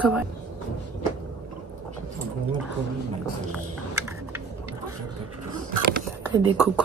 খাবার তাকে দেখুক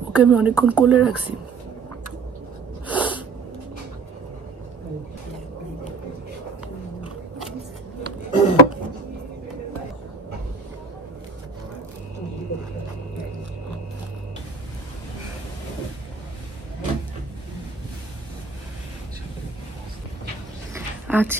ওকে আমি অনেকক্ষণ কোলে রাখছি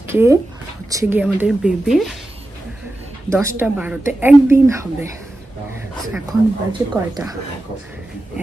আজকে হচ্ছে গিয়ে আমাদের বেবির দশটা বারোতে একদিন হবে। এখন বাজে কয়টা?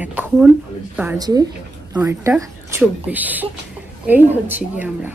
এখন বাজে নয়টা চব্বিশ। এই হচ্ছে গিয়ে আমরা।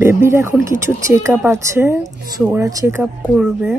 বেবির এখন কিছু চেক আছে সো ওরা চেক করবে।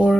ওর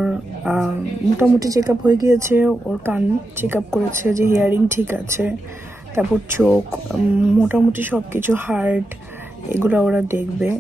মোটামুটি চেক হয়ে গিয়েছে, ওর কান চেক করেছে যে হিয়ারিং ঠিক আছে, তারপর চোখ মোটামুটি সব কিছু হার্ট এগুলো ওরা দেখবে।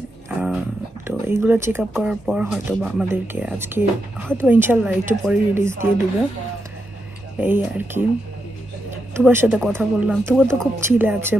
তো এইগুলো চেক আপ করার পর হয়তো বা আমাদেরকে আজকে হয়তো ইনশাল্লাহ একটু পরে রিলিজ দিয়ে দেবে। এই আর কি। তুবার সাথে কথা বললাম। তুবা তো খুব চিলে আছে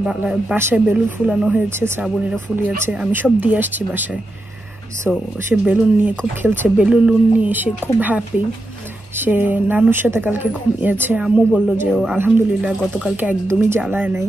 বাসায় বেলুন ফুলানো হয়েছে, শ্রাবণীরা ফুলিয়েছে, আমি সব দিয়ে আসছি বাসায়। সো সে বেলুন নিয়ে খুব খেলছে। বেলুন নিয়ে সে খুব হ্যাপি সে নানুর সাথে কালকে ঘুমিয়েছে, আম্মু বলল যে, ও আলহামদুলিল্লাহ, গতকালকে একদমই জ্বালায় নাই।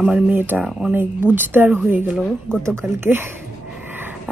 আমার মেয়েটা অনেক বুঝদার হয়ে গেল গতকালকে।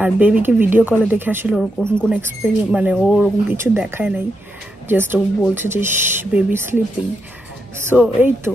আর বেবিকে ভিডিও কলে দেখে আসলে ওরকম কোনো এক্সপেরিয়েন্স মানে ও ওরকম কিছু দেখায় নাই। জাস্ট ও বলছে যে বেবি স্লিপিং সো এই তো।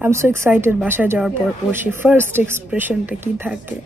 আই এম সো এক্সাইটেড বাসায় যাওয়ার পর ওর সেই ফার্স্ট এক্সপ্রেশনটা কি থাকে।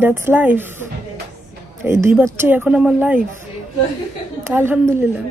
দ্যাটস লাইফ এই দুই বাচ্চাই এখন আমার লাইফ আলহামদুলিল্লাহ।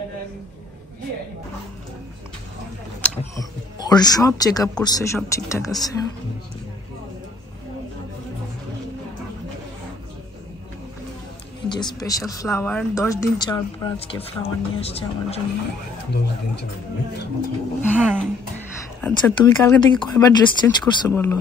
ওর সব চেক আপ করছে সব ঠিকঠাক আছে। এই যে স্পেশাল ফ্লাওয়ার দশ দিন যাওয়ার পর আজকে ফ্লাওয়ার নিয়ে আসছে আমার জন্য। হ্যাঁ। আচ্ছা তুমি কালকে থেকে কয়বার ড্রেস চেঞ্জ করছ বলো?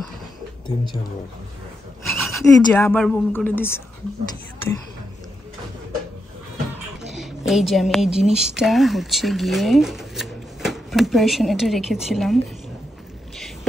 তিন চারবার এই যে আবার বমি করে দিছে এই যে আমি এই জিনিসটা হচ্ছে গিয়ে প্রিপারেশন এটা রেখেছিলাম।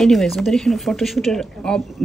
এনিওয়েজ ওদের এখানে ফটোশ্যুটের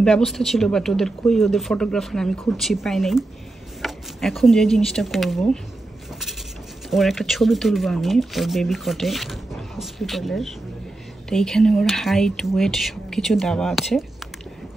ব্যবস্থা ছিল বাট ওদের কই ওদের ফটোগ্রাফার আমি খুঁজছি, পাই নাই। এখন যে জিনিসটা করব, ওর একটা ছবি তুলবো আমি, ওর বেবি কটে হসপিটালের তো এইখানে ওর হাইট ওয়েট সব কিছু দেওয়া আছে।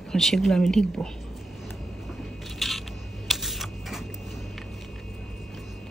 এখন সেগুলো আমি লিখব।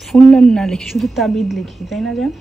ফুল নাম না লিখি, শুধু তাবিদ লিখি, তাই না জান?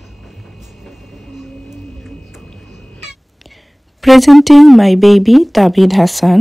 Presenting my baby Tabid Hasan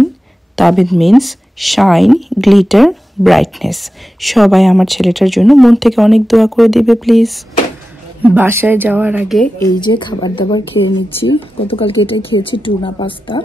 Tabid means shine glitter brightness সবাই আমার ছেলেটার জন্য মন থেকে অনেক দোয়া করে দিবে প্লিজ বাসায় যাওয়ার আগে এই যে খাবার দাবার খেয়ে নিচ্ছি। গতকালকে এটাই খেয়েছি, টুনা পাস্তা।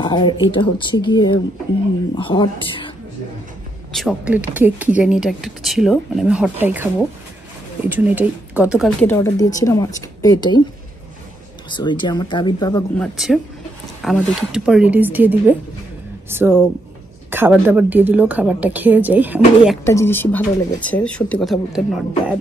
আর এটা হচ্ছে গিয়ে হট চকলেট কেক কি জানি এটা একটা ছিল। মানে আমি হটটাই খাব। এই জন্য এটাই গতকালকে এটা অর্ডার দিয়েছিলাম, আজকে এটাই। সো এই যে আমার তাবিদ বাবা ঘুমাচ্ছে, আমাদেরকে একটু পর রিলিজ দিয়ে দিবে। সো খাবার দাবার দিয়ে দিলেও খাবারটা খেয়ে যাই। আমার এই একটা জিনিসই ভালো লেগেছে, সত্যি কথা বলতে not bad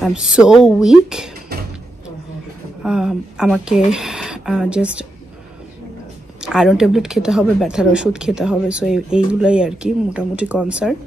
I am so weak আমাকে জাস্ট আয়রন ট্যাবলেট খেতে হবে, ব্যথার ওষুধ খেতে হবে। সো এইগুলোই আর কি, মোটামুটি কনসার্ট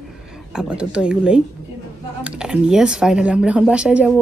আপাতত এইগুলোই। অ্যান্ড ইয়েস ফাইনালি আমরা এখন বাসায় যাব।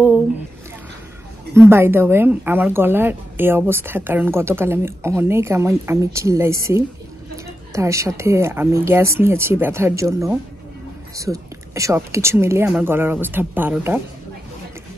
বাই দ্য ওয়ে আমার গলার এই অবস্থা, কারণ গতকাল আমি অনেক আমার আমি চিল্লাইছি। তার সাথে আমি গ্যাস নিয়েছি ব্যথার জন্য। সো সব কিছু মিলিয়ে আমার গলার অবস্থা বারোটা।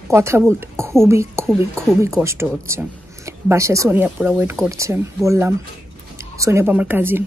কথা বলতে খুবই খুবই খুবই কষ্ট হচ্ছে। বাসায় সোনিয়াপুরা ওয়েট করছে। বললাম সোনিয়া আমার কাজিন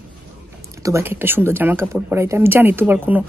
তোমাকে একটা সুন্দর জামা কাপড় পরাইতে। আমি জানি, তোমার কোনো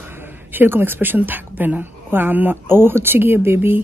সেরকম এক্সপ্রেশন থাকবে না। ও আমা, ও হচ্ছে গিয়ে বেবি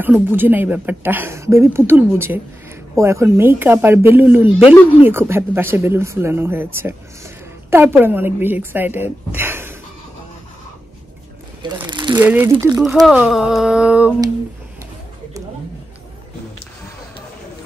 এখনও বুঝে নাই ব্যাপারটা। বেবি পুতুল বুঝে। ও এখন মেকআপ আর বেলুন বেলুন নিয়ে খুব হ্যাপি বাসায় বেলুন ফুলানো হয়েছে। তারপর আমি অনেক বেশি excited to go home.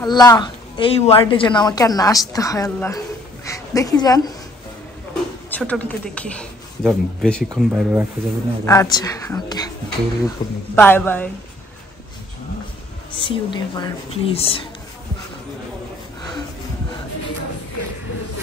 Allah এই ওয়ার্ডে যেন আমাকে আর না আসতে হয় আল্লাহ। দেখি যান ছোটকে দেখি। বেশিক্ষণ বাইরে রাখা যাবে না। আচ্ছা okay bye bye see you never please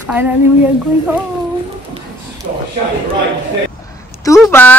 Finally, we are going home. Tuba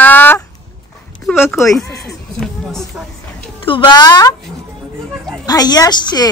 Tuba কই তুবা ভাইয়া আসছে।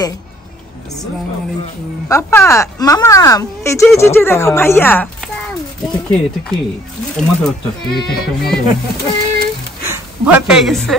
পাপা মামা এই যে এই যে, দেখো ভাইয়া। এটা কে? এটা কে? ওমাদের একটা এটা একটা ওমাদের ভয় পেয়ে গেছে।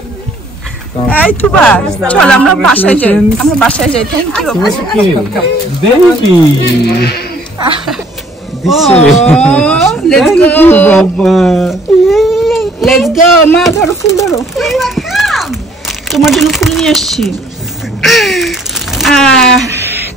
এই তুবা চল আমরা বাসায় যাই। আমরা বাসায় যাই thank you baby let's Thank বাবা লেটস গো মা ধরো ফুল ধরো। তোমার জন্য ফুল নিয়ে আসছি।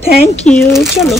থ্যাংক ইউ চলো।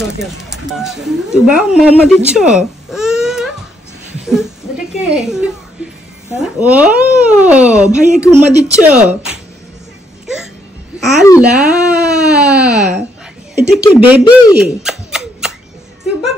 তুবা মোহাম্মদ দিচ্ছ? ও ভাইয়া কি উম্মা দিচ্ছ? আল্লাহ। এটা কি বেবি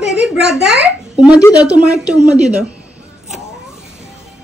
baby brother. উম্মা দিয়ে দাও তোমার একটা উম্মা দিয়ে দাও।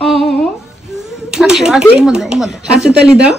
ও। হাতে তালি দাও।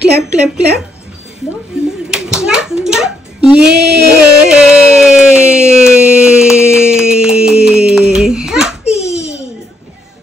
Clap clap clap. ইয়ে। Happy.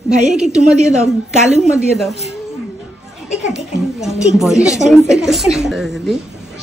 ভাইয়াকে টুমা দিয়ে দাও গালে উম্মা দিয়ে দাও। এখানে এখানে। ঠিক শরম পেতেছে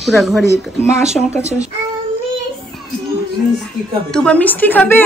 পুরা ঘরে মা আসো আমার কাছে মিষ্টি খাবে?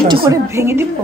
একটু করে ভেঙে দিব।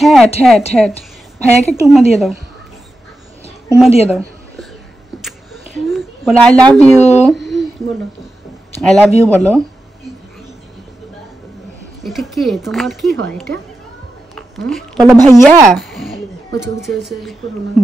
হ্যাট হ্যাট হ্যাট। ভাইয়াকে একটু উমা দিয়ে দাও। উমা দিয়ে দাও। বলো I love you I love you বলো। এটা কে? তোমার কি হয় এটা? বলো ভাইয়া।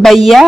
ভাইয়া।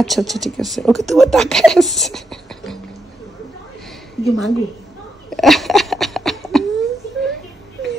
আচ্ছা আচ্ছা ঠিক আছে। ওকে তোমার তাকায় আসছে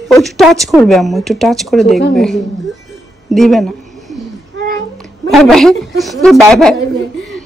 ও একটু টাচ করবে আম্মু। একটু টাচ করে দেখবে। দিবে না। বাই বাই বাই বাই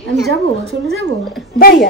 আমি যাব চলে যাব? ভাইয়া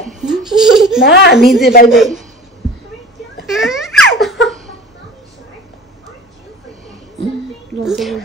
না নিজে বাই বাই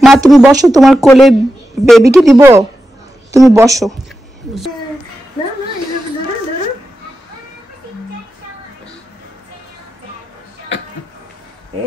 মা তুমি বসো তোমার কোলে বেবিকে দিব। তুমি বসো।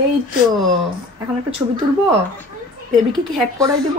এই তো এখন একটা ছবি তুলবো? বেবিকে কি হ্যাক করাই দিব?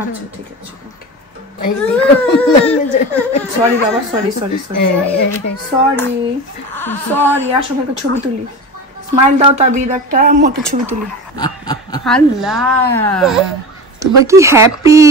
আচ্ছা ঠিক আছে। সরি বাবা sorry sorry sorry sorry sorry আসো একটা ছবি তুলি। স্মাইল দাও তাবিদ একটা মতো ছবি তুলি। আল্লাহ তোমার কি হ্যাপি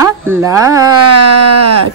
আল্লাহ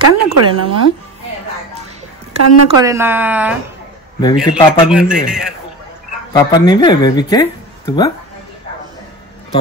কান্না করে না মা? কান্না করে না। বেবিকে পাপা নিবে? পাপা নিবে। বেবিকে তুবা?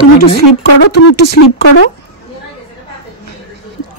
তুমি একটু স্লিপ করো তুমি একটু স্লিপ করো।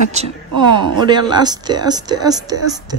আচ্ছা। ও ওরে আল্লাহ আস্তে আস্তে আস্তে আস্তে।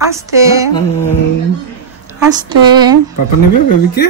আস্তে। আস্তে। পাপা নিবে বেবিকে?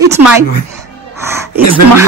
It's my it's my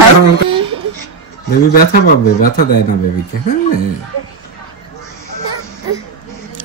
baby ব্যথা পাবে ব্যথা দেয় না বেবিকে হ্যাঁ?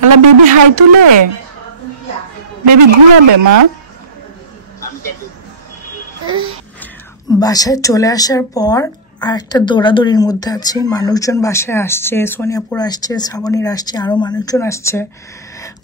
আল্লাহ বেবি হাই তুলে। বেবি ঘুরাবে মা। বাসায় চলে আসার পর আর একটা দৌড়াদৌড়ির মধ্যে আছে। মানুষজন বাসায় আসছে, সোনিয়াপুর আসছে, শ্রাবণীর আসছে আরও মানুষজন আসছে।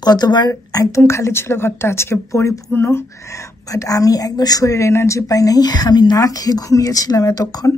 গতবার একদম খালি ছিল ঘরটা, আজকে পরিপূর্ণ। বাট আমি একদম শরীরে এনার্জি পাই নাই। আমি না খেয়ে ঘুমিয়েছিলাম এতক্ষণ।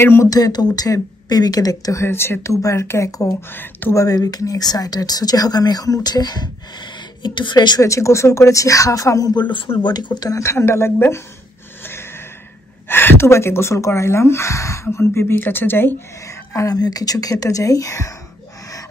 এর মধ্যে তো উঠে বেবিকে দেখতে হয়েছে তুবার ক্যাকো তুবা বেবিকে নিয়ে এক্সাইটেড সো যাই হোক, আমি এখন উঠে একটু ফ্রেশ হয়েছি, গোসল করেছি। হাফ আমু বলল ফুল বডি করতে না, ঠান্ডা লাগবে। তুবাকে গোসল করাইলাম। এখন বেবির কাছে যাই আর আমিও কিছু খেতে যাই।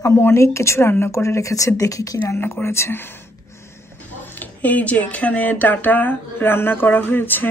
আমি অনেক কিছু রান্না করে রেখেছে, দেখি কি রান্না করেছে। এই যে এখানে ডাটা রান্না করা হয়েছে।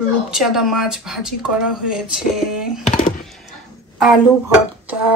রূপচাঁদা মাছ ভাজি করা হয়েছে। আলু ভর্তা।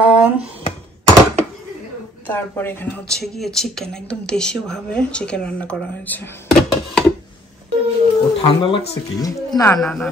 তারপরে এখানে হচ্ছে গিয়ে চিকেন একদম দেশীয়ভাবে চিকেন রান্না করা হয়েছে। ও ঠান্ডা লাগছে কি? না না না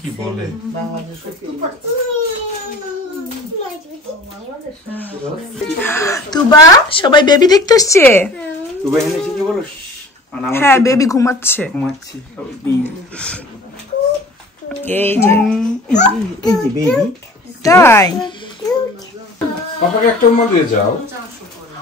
কি বলে? তুবা সবাই বেবি দেখতে এখানে কি বলো? হ্যাঁ বেবি ঘুমাচ্ছে। ঘুমাচ্ছি এই যে। এই যে বেবি তাই? পাপাকে একটা উম্মা দিয়ে যাও।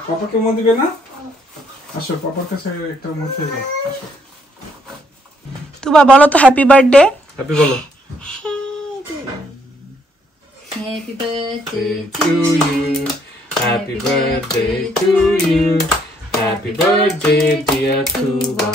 পাপাকে উম্মা দিবে না? আসো পাপার কাছে একটা উম্মা দিয়ে যাও। তুবা বলো তো হ্যাপি বার্থডে হ্যাপি বলো। Happy birthday to you happy birthday to you happy birthday dear Tuba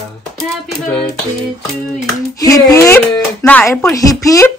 hip hip না এরপর হিপিপ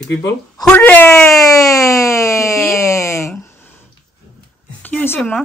হিপিপ হুরে কি হয়েছে মা?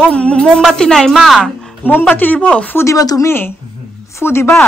ও মোমবাতি নাই মা। মোমবাতি দিব ফু দিবা তুমি। ফু দিবা?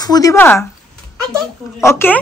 ফু দিবা? ওকে।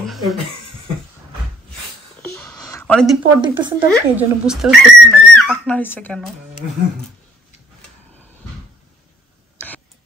অনেকদিন পর দেখতেছেন তো এই জন্য বুঝতে পারতেছেন না যে পাকনা হয়েছে কেন।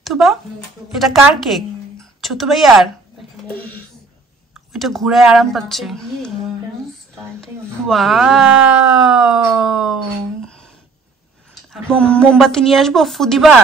তো বা এটা কার কেক? ছোট ভাইয়ার? ওইটা ঘুরায় আরাম পাচ্ছে! মোমবাতি নিয়ে আসব? ফু দিবা?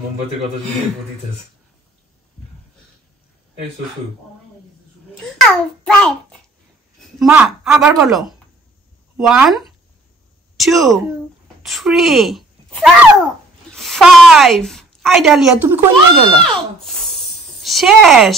মোমবাতির কথা এই মা আবার বলো। ওয়ান টু থ্রি ফাইভ আই ডালিয়া তুমি কই নিয়ে গেল? শেষ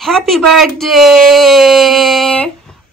হ্যাপি বার্থডে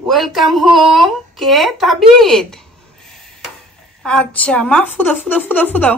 ওয়েলকাম হোম কে? তাবিদ। আচ্ছা মা ফুদাও ফুদাও ফুদাও ফুদাও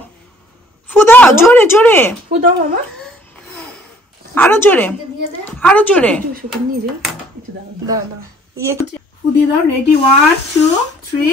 ফুদাও জোরে জোরে। ফুদাও মামা? আরও জোরে আরও জোরে। ফুদিয়ে দাও রেডি ওয়ান টু থ্রি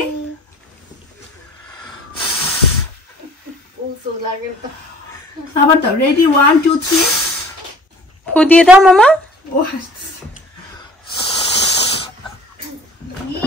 আবার দাও রেডি ওয়ান টু থ্রি ফুদিয়ে দাও মামা। ও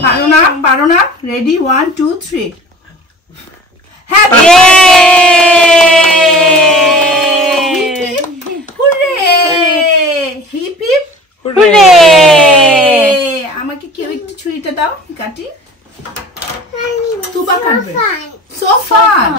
পারো না পারো না। Ready one two three hurray আমাকে কেউ একটু ছুরিটা দাও কাটি। তুবা কাটবে। সো ফান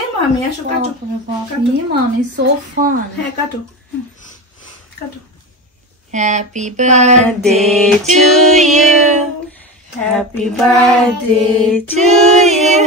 ইয়ে মামি আসো কাটো ইয়ে মামি সো ফান হ্যাঁ কাটো কাটো Happy birthday to you. Happy birthday to you.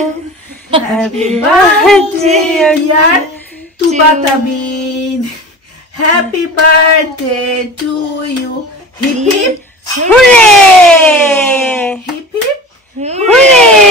Happy birthday, dear Tuba Tabid. Happy birthday to you. Hip hip hooray! Hip hip hooray!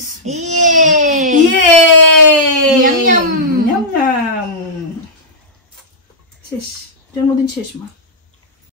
Peace. Yay! Yay! Yum, yum. Yum, yum. শেষ জন্মদিন শেষ মা